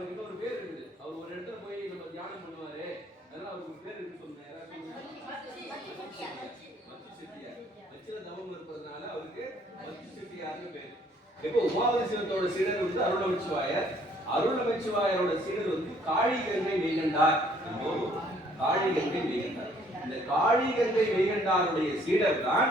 அவருக்கு ஒரு பேர் இருக்குது. அவர் ஒரு இடத்துல போய் நம்ம தியானம் பண்ணுவாரு. அதனால அவருக்கு ஒரு பேர் இருக்கு சொல்லுங்க மச்சு செட்டியார். மச்சில தவம் இருப்பதனால அவருக்கு மச்சு செட்டியார்னு பேர். இப்போ உமாவதி சிவத்தோட சீடர் வந்து அருள் நமச்சிவாயரோட சீடர் வந்து காளிகங்கை மெய்கண்டார் என்பவர் காளிகங்கை மெய்கண்டார் இந்த காளிகங்கை மெய்கண்டாருடைய சீடர் தான்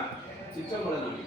சிற்றம்பல நம்பி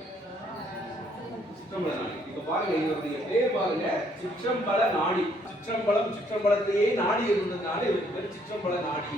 சிற்றம்பல நாடி இப்ப பாருங்க இவருடைய பேர் பாருங்க சிற்றம்பல நாடி. சிற்றம்பலம் சிற்றம்பலத்தையே நாடி இருந்ததுனால இவருக்கு பேர் சிற்றம்பல நாடி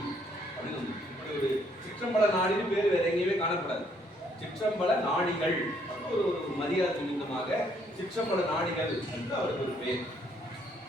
அப்படின்னு ஒரு சிற்றம்பல நாடின்னு பேர் வேற எங்கேயுமே காணப்படாது. சிற்றம்பல நாடிகள் ஒரு ஒரு மரியாதை நிமித்தமாக சிற்றம்பல நாடிகள் என்று அவருக்கு ஒரு பேர்.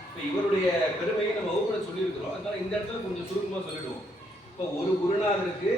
இப்ப இவருடைய பெருமையை நம்ம வகுப்புல சொல்லியிருக்கிறோம். அதனால இந்த இடத்துல கொஞ்சம் சுருக்கமா சொல்லிடுவோம். இப்போ ஒரு குருநாதருக்கு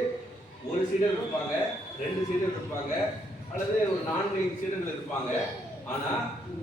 ஒரு சீடர் இருப்பாங்க ரெண்டு சீடர் இருப்பாங்க அல்லது ஒரு நான்கு சீடர்கள் இருப்பாங்க. ஆனா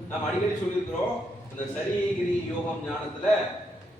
நம்ம அடிக்கடி சொல்லியிருக்கிறோம் அந்த சரியகிரி யோகம் ஞானத்துல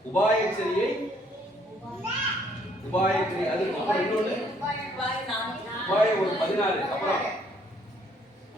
உபாயச்சரியை உபாயச்சரி அது அப்புறம் இன்னொன்னு? உபாயம் ஒரு பதினாறு அப்புறம்.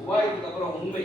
உபாயத்துக்கு அப்புறம் உண்மை.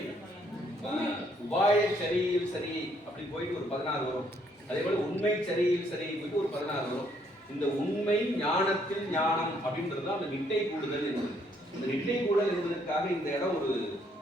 உபாய சரியில் சரி அப்படி போயிட்டு ஒரு பதினாறு வரும். அதே போல உண்மை சரியில் சரி போயிட்டு ஒரு பதினாறு வரும். இந்த உண்மை ஞானத்தில் ஞானம் அப்படின்றது தான் அந்த நிட்டை கூடுதல் என்பது. இந்த நிட்டை கூடுதல் என்பதற்காக இந்த இடம் ஒரு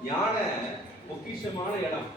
ஞான பொக்கிஷமான இடம்.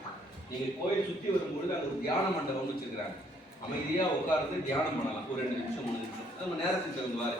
நீங்கள் கோயில் சுற்றி வரும்பொழுது அங்கே ஒரு தியான மண்டபம் வச்சிருக்கிறாங்க. அமைதியா உட்கார்ந்து தியானம் பண்ணலாம். ஒரு ரெண்டு நிமிஷம் மூணு நிமிஷம். நம்ம நேரத்துக்கு தகுந்தவாறு.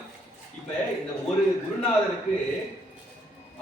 இப்போ இந்த ஒரு குருநாதருக்கு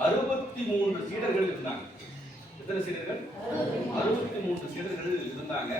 அறுபத்தி மூன்று சீடர்கள் இருந்தாங்க. எத்தனை சீடர்கள்? அறுபத்தி மூன்று சீடர்கள் இருந்தாங்க.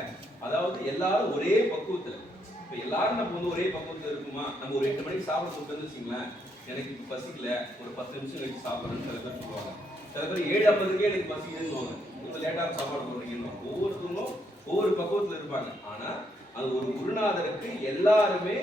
அதாவது எல்லாரும் ஒரே பக்குவத்தில். இப்போ எல்லாரும் நம்ம வந்து ஒரே பக்குவத்தில் இருக்குமா? நம்ம ஒரு எட்டு மணிக்கு சாப்பிட சொல்லிட்டு வச்சுங்களேன் எனக்கு இப்போ பசிக்கல. ஒரு பத்து நிமிஷம் கழிச்சு சாப்பிட்றேன்னு சில பேர் சொல்லுவாங்க. சில பேர் ஏழு ஐம்பதுக்கே எனக்கு பசிக்குதுன்னு நீங்க லேட்டாக சாப்பாடு போடுறீங்கன்னு ஒவ்வொருத்தவங்களும் ஒவ்வொரு பக்குவத்தில் இருப்பாங்க. ஆனால் அது ஒரு குருநாதருக்கு எல்லாருமே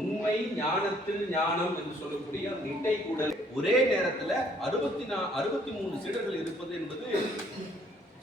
உண்மை ஞானத்தில் ஞானம் என்று சொல்லக்கூடிய நிட்டை கூட ஒரே நேரத்தில் அறுபத்தி நா அறுபத்தி மூணு சீடர்கள் இருப்பது என்பது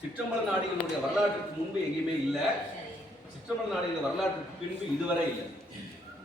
சிற்றம்பல நாடிகளுடைய வரலாற்றுக்கு முன்பு எங்கேயுமே இல்லை. சிற்றம்பல நாடுகள் வரலாற்றுக்கு பின்பு இதுவரை இல்லை.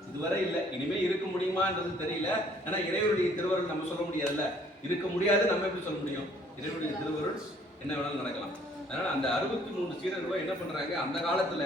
இதுவரை இல்லை. இனிமே இருக்க முடியுமான்றது தெரியல. ஏன்னா இறைவருடைய திருவருள் நம்ம சொல்ல முடியாதுல்ல. இருக்க முடியாது நம்ம எப்படி சொல்ல முடியும்? இதனுடைய திருவருள் என்ன வேணாலும் நடக்கலாம். அதனால அந்த அறுபத்தி மூணு சீரர்களும் என்ன பண்றாங்க? அந்த காலத்துல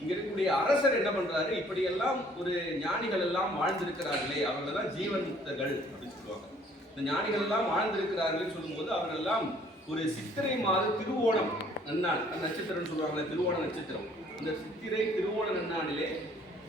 இங்க இருக்கக்கூடிய அரசர் என்ன பண்றாரு? இப்படியெல்லாம் ஒரு ஞானிகள் எல்லாம் வாழ்ந்திருக்கிறார்களே அவர்கள் தான் ஜீவன் முக்தர்கள் அப்படின்னு சொல்லுவாங்க. இந்த ஞானிகள் எல்லாம் வாழ்ந்திருக்கிறார்கள் சொல்லும்போது அவர்கள் எல்லாம் ஒரு சித்திரை மாத திருவோணம் நன்னாள். அந்த நட்சத்திரம்னு சொல்லுவாங்கல்ல திருவோண நட்சத்திரம். இந்த சித்திரை திருவோண நன்னாளிலே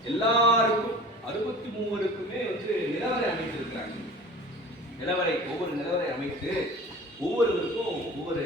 எல்லாருக்கும் அறுபத்தி மூவருக்குமே வந்து நிலவரை அமைத்திருக்கிறாங்க. நிலவரை ஒவ்வொரு நிலவரை அமைத்து ஒவ்வொருவருக்கும் ஒவ்வொரு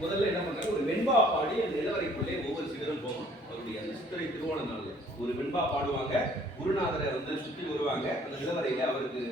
முதல்ல என்ன பண்ணுறாங்க ஒரு வெண்பா பாடி அந்த இளவரைக்குள்ளே ஒவ்வொரு சிகரம் போகும். அவருடைய அந்த சித்திரை திருவோண நாள்ல ஒரு வெண்பா பாடுவாங்க. குருநாதரை வந்து சுற்றி வருவாங்க. அந்த நிலவரையில் அவருக்கு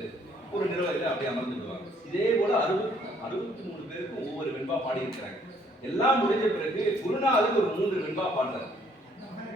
ஒரு நிலவரையில் அப்படியே அமர்ந்துடுவாங்க இதே போல அறுபத்தி அறுபத்தி மூணு பேருக்கும் ஒவ்வொரு வெண்பா பாடி இருக்கிறாங்க எல்லாம் முடிஞ்ச பிறகு குருநாதருக்கு ஒரு மூன்று வெண்பா பாடுறாரு.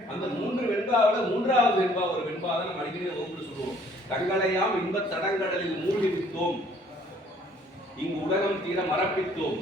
அந்த மூன்று வெண்பாவில் மூன்றாவது வெண்பா ஒரு வெண்பா தான் நம்ம அடிக்கடி வகுப்புல சொல்லுவோம். தங்களையாம் இன்பத் தடங்கடலில் மூழ்கி விட்டோம். இங்கு உலகம் தீர மரப்பித்தோம்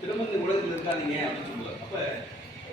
திரும்ப இந்த உலகத்தில் இருக்காதீங்க அப்படின்னு சொல்லுவார். அப்ப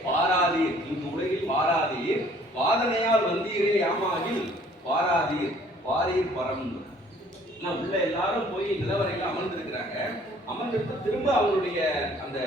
வாராதீர் இங்கு உலகில் வாராதீர் வாதனையால் வந்தீரே யாமாவில் வாராதீர் வாரீர் பரம் ஆனால் உள்ள எல்லாரும் போய் நிலவரையில் அமர்ந்திருக்கிறாங்க. அமர்ந்திருக்க திரும்ப அவங்களுடைய அந்த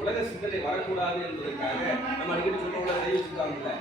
உலக சிந்தனை வரக்கூடாது என்பதற்காக நம்ம அடிக்கடி சொல்றவங்கள தெரிவிச்சிருக்காங்கல்ல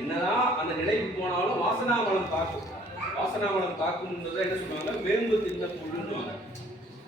என்னதான் அந்த நிலைக்கு போனாலும் வாசனாமலம் தாக்கும் வாசனாமலம் தாக்கும்ன்றதை என்ன சொல்லுவாங்க? வேம்பு தின்ன புழுன்னுவாங்க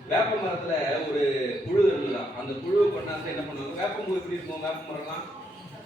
வேப்ப மரத்துல ஒரு புழு இருந்ததாம் அந்த புழுவை கொண்டாந்து என்ன பண்ணுவாங்க? வேப்பம்பூ எப்படி இருக்கும்? வேப்ப மரம்லாம்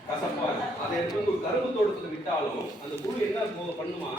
கசப்பா அதை எடுத்து ஒரு கரும்பு தோட்டத்துல விட்டாலும் அந்த புழு என்ன பண்ணுமா?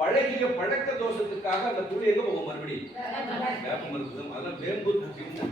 பழகிய பழக்க தோஷத்துக்காக அந்த புழு எங்க போகும் மறுபடியும்? வேப்ப மரத்துல அதெல்லாம் வேம்பு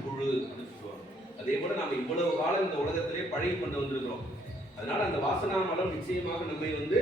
புழு அப்படின்னு சொல்லுவாங்க. அதே போல நாம இவ்வளவு காலம் இந்த உலகத்திலே பழகி கொண்டு வந்திருக்கிறோம். அதனால அந்த வாசனா மலம் நிச்சயமாக நம்மை வந்து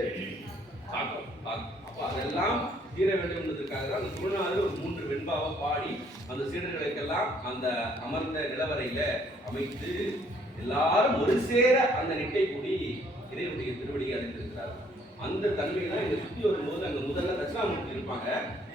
தாக்கும் அப்ப அதெல்லாம் தீர வேண்டும் என்பதற்காக தான் அந்த குருநாதர் ஒரு மூன்று வெண்பாவை பாடி அந்த சீடர்களுக்கெல்லாம் அந்த அமர்ந்த நிலவரையில அமைத்து எல்லாரும் ஒரு சேர அந்த நெட்டை கூடி இறைவனுடைய திருவடியை அடைந்திருக்கிறார் அந்த தன்மை தான் இங்க சுத்தி வரும்போது அங்க முதல்ல தட்சிணாமூர்த்தி இருப்பாங்க.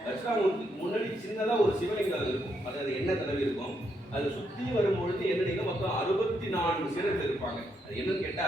தட்சிணாமூர்த்திக்கு முன்னாடி சின்னதா ஒரு சிவலிங்கம் அது இருக்கும். அது அது என்ன தடவை இருக்கும்? அது சுத்தி வரும்பொழுது என்னன்னா மொத்தம் அறுபத்தி நான்கு சீடர்கள் இருப்பாங்க. அது என்னன்னு கேட்டா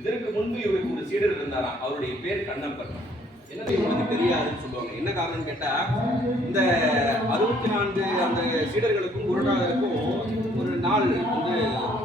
இதற்கு முன்பு இவருக்கு ஒரு சீடர் இருந்தாராம். அவருடைய பேர் கண்ணப்பன். என்ன இவங்களுக்கு தெரியாதுன்னு சொல்லுவாங்க. என்ன காரணம்னு கேட்டா இந்த அறுபத்தி நான்கு அந்த சீடர்களுக்கும் குருநாதருக்கும் ஒரு நாள் வந்து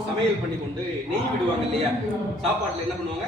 சமையல் பண்ணி கொண்டு நெய் விடுவாங்க இல்லையா? சாப்பாட்டுல என்ன பண்ணுவாங்க?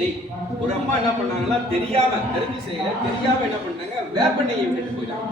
நெய். ஒரு அம்மா என்ன பண்ணாங்கன்னா தெரியாம தெரிஞ்சு செய்யல தெரியாம என்ன பண்ணாங்க வேப்ப நெய்யை விட்டுட்டு போயிட்டாங்க.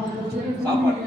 சாப்பாடு.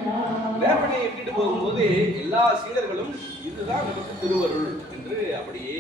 வேப்ப நெய்யை விட்டுட்டு போகும்போது எல்லா சீடர்களும் இதுதான் நமக்கு திருவருள் என்று அப்படியே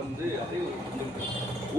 வந்து அப்படியே ஒரு கொண்டு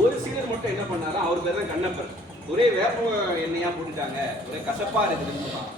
ஒரு சீடர் மட்டும் என்ன பண்ணாரா? அவர் பேர் தான் கண்ணப்பர் ஒரே வேப்ப எண்ணெயாக போட்டுட்டாங்க. ஒரே கசப்பாக இருக்குதுன்னு சொன்னாங்க.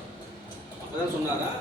அப்பதான் சொன்னாதான்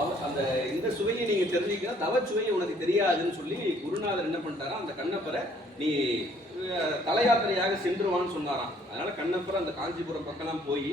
அவர் அந்த இந்த சுவையை நீங்கள் தெரிஞ்சுக்கலாம் தவ சுவையை உனக்கு தெரியாதுன்னு சொல்லி குருநாதர் என்ன பண்ணிட்டாரா? அந்த கண்ணப்பரை நீ தலையாத்திரையாக சென்றுவான்னு சொன்னாராம். அதனால கண்ணப்பர் அந்த காஞ்சிபுரம் பக்கம்லாம் போய்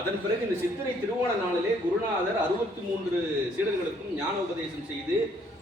அதன் பிறகு இந்த சித்திரை திருவோண நாளிலே குருநாதர் அறுபத்தி மூன்று சீடர்களுக்கும் ஞான உபதேசம் செய்து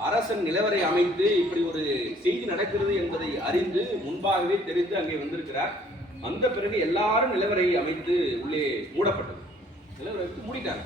அரசன் நிலவரை அமைத்து இப்படி ஒரு செய்தி நடக்கிறது என்பதை அறிந்து முன்பாகவே தெரிந்து அங்கே வந்திருக்கிறார். வந்த பிறகு எல்லாரும் நிலவரை அமைத்து உள்ளே மூடப்பட்டது. நிலவரை வைத்து மூடிட்டாங்க.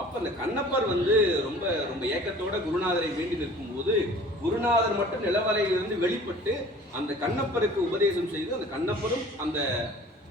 அப்ப அந்த கண்ணப்பர் வந்து ரொம்ப ரொம்ப ஏக்கத்தோட குருநாதரை வேண்டி நிற்கும்போது குருநாதர் மட்டும் நிலவரையிலிருந்து வெளிப்பட்டு அந்த கண்ணப்பருக்கு உபதேசம் செய்து அந்த கண்ணப்பரும் அந்த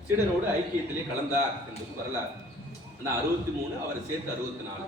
சீடனோடு ஐக்கியத்திலே கலந்தார் என்பது வரலாறு. ஆனால் அறுபத்தி மூணு அவரை சேர்த்து அறுபத்தி நாலு.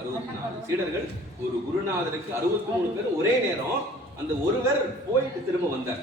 அறுபத்தி நாலு சீடர்கள் ஒரு குருநாதருக்கு அறுபத்தி மூணு பேர் ஒரே நேரம் அந்த ஒருவர் போயிட்டு திரும்ப வந்தார்.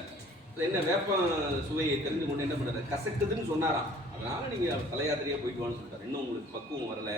என்ன வேப்பம் சுவையை தெரிஞ்சு கொண்டு என்ன பண்றாரு கசக்குதுன்னு சொன்னாராம். அதனால நீங்க தலையாத்திரையா போயிட்டு வான்னு சொல்லிட்டார். இன்னும் உங்களுக்கு பக்குவம் வரல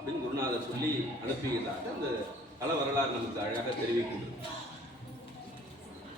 அப்படின்னு குருநாதர் சொல்லி அனுப்பியதாக அந்த தல வரலாறு நமக்கு அழகாக தெரிவிக்கின்றது.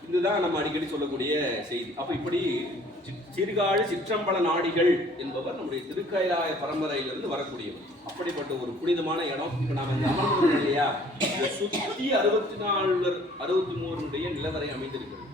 இதுதான் நம்ம அடிக்கடி சொல்லக்கூடிய செய்தி. அப்ப இப்படி சி- சீர்காழி சிற்றம்பல நாடிகள் என்பவர் நம்முடைய திருக்கைலாய பரம்பரையிலிருந்து வரக்கூடியவர். அப்படிப்பட்ட ஒரு புனிதமான இடம். இப்ப நாம இந்த அமர்ந்திருக்கோம் இல்லையா? இதை சுத்தி அறுபத்தி நாலு அறுபத்தி மூணுடைய நிலவரை அமைந்திருக்கிறது.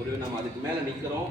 ஒரு நம்ம அதுக்கு மேல நிக்கிறோம்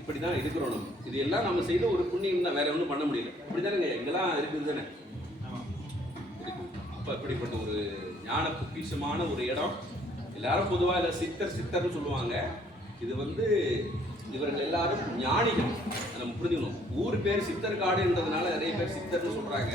இப்படி தான் இருக்கிறோம் நம்ம. இது எல்லாம் நம்ம செய்த ஒரு புண்ணியம் தான். வேற ஒன்றும் பண்ண முடியல. இப்படிதானேங்க இங்கெல்லாம் இருக்குது தானே? அப்போ இப்படிப்பட்ட ஒரு ஞான பொக்கிஷமான ஒரு இடம். எல்லாரும் பொதுவாக இல்லை சித்தர் சித்தர்னு சொல்லுவாங்க. இது வந்து இவர்கள் எல்லாரும் ஞானிகள். அதை நம்ம புரிஞ்சுக்கணும். ஊர் பேர் சித்தர் காடுன்றதுனால நிறைய பேர் சித்தர்னு சொல்கிறாங்க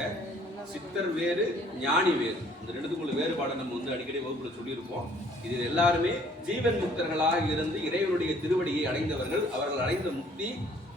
சித்தர் வேறு ஞானி வேறு. இந்த ரெண்டுத்துக்குள்ள வேறுபாடை நம்ம வந்து அடிக்கடி வகுப்பில் சொல்லியிருப்போம். இது எல்லாருமே ஜீவன் முக்தர்களாக இருந்து இறைவனுடைய திருவடியை அடைந்தவர்கள். அவர்கள் அடைந்த முக்தி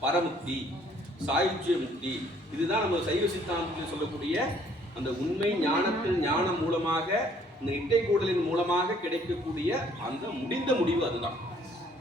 பரமுக்தி சாயுஜ்ய முக்தி. இதுதான் நம்ம சைவ சித்தாந்தத்தில் சொல்லக்கூடிய அந்த உண்மை ஞானத்தில் ஞானம் மூலமாக இந்த இட்டை கூடலின் மூலமாக கிடைக்கக்கூடிய அந்த முடிந்த முடிவு அதுதான்.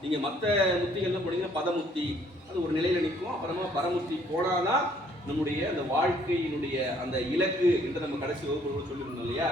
நீங்கள் மற்ற முத்திகள்லாம் போனீங்கன்னா பதமுத்தி அது ஒரு நிலையில் நிற்கும். அப்புறமா பரமுத்தி போனாதான் நம்முடைய அந்த வாழ்க்கையினுடைய அந்த இலக்கு என்று நம்ம கடைசி வகுப்பு சொல்லியிருந்தோம் இல்லையா?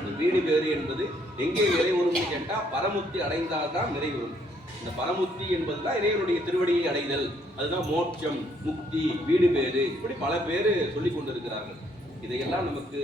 அந்த வீடு பேறு என்பது எங்கே நிறைவுறும்னு கேட்டால் பரமுத்தி அடைந்தால்தான் நிறைவுறும் இந்த பரமுத்தி என்பதுதான் இறைவனுடைய திருவடியை அடைதல். அதுதான் மோட்சம் முக்தி வீடு பேறு இப்படி பல பேர் சொல்லி கொண்டிருக்கிறார்கள். இதையெல்லாம் நமக்கு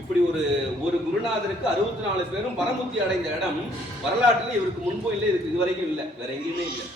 இப்படி ஒரு ஒரு குருநாதருக்கு அறுபத்தி நாலு பேரும் பரமுத்தி அடைந்த இடம் வரலாற்றில் இவருக்கு முன்பும் இல்லை இதுக்கு இதுவரைக்கும் இல்லை. வேற எங்கேயுமே இல்லை.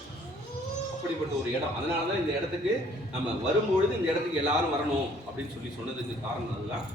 அப்படிப்பட்ட ஒரு இடம். அதனால தான் இந்த இடத்துக்கு நம்ம வரும்பொழுது இந்த இடத்துக்கு எல்லாரும் வரணும் அப்படின்னு சொல்லி சொன்னதுக்கு காரணம் அதுதான்.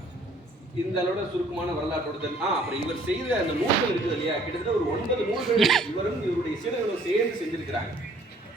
இந்த அளவோட சுருக்கமான வரலாற்று கொடுத்தல் ஆ அப்புறம் இவர் செய்த அந்த நூல்கள் இருக்குது இல்லையா? கிட்டத்தட்ட ஒரு ஒன்பது நூல்கள் இவரும் இவருடைய சீடர்களும் சேர்ந்து செஞ்சிருக்கிறாங்க.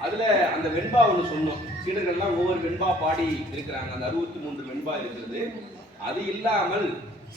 அதுல அந்த வெண்பா ஒன்று சொன்னோம். சீடர்கள்லாம் ஒவ்வொரு வெண்பா பாடி இருக்கிறாங்க. அந்த அறுபத்தி மூன்று வெண்பா இருக்கிறது. அது இல்லாமல்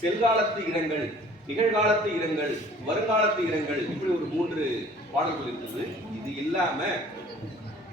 செல்காலத்து இடங்கள் நிகழ்காலத்து இடங்கள் வருங்காலத்து இடங்கள் இப்படி ஒரு மூன்று பாடல்கள் இருக்குது. இது இல்லாம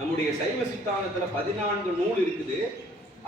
நம்முடைய சைவ சித்தாந்தத்துல பதினான்கு நூல் இருக்குது.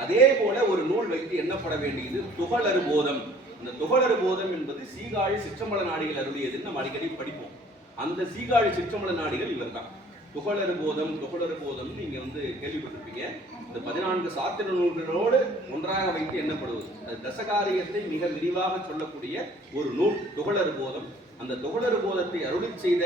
அதே போல ஒரு நூல் வைத்து எண்ணப்பட வேண்டியது துகளறு போதம் இந்த துகளர் போதம் என்பது சீகாழி சிற்றம்பல நாடிகள் அருளியதுன்னு நம்ம அடிக்கடி படிப்போம். அந்த சீகாழி சிற்றம்பல நாடிகள் இவர்தான். துகளர் போதம் துகளர் போதம்னு நீங்க வந்து கேள்விப்பட்டிருப்பீங்க. இந்த பதினான்கு சாத்திர நூல்களோடு ஒன்றாக வைத்து எண்ணப்படுவது. அது தசகாரியத்தை மிக விரிவாக சொல்லக்கூடிய ஒரு நூல் துகளர் போதம். அந்த துகளர் போதத்தை அருளி செய்த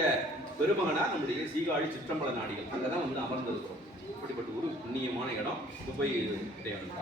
பெருமகனா நம்முடைய சீகாழி சிற்றம்பல நாடிகள். அங்கதான் வந்து அமர்ந்திருக்கிறோம். அப்படிப்பட்ட ஒரு புண்ணியமான இடம் துபை தேவன்